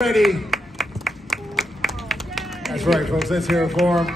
ready. That's right, folks. Let's hear it for them.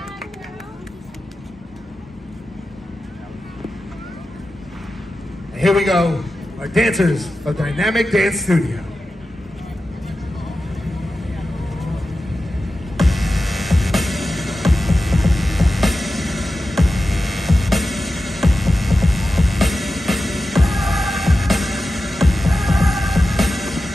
Here we go. Our dancers of Dynamic Dance Studio.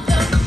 mother.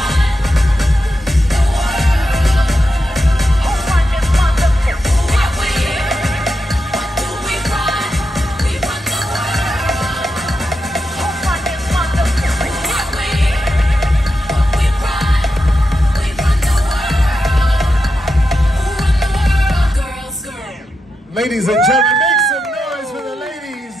Ladies and gentlemen, make some noise for the ladies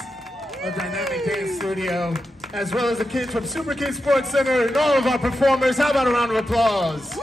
of Dynamic Dance Studio, as well as the kids from Super Kids Sports Center and all of our performers. How about a round of applause?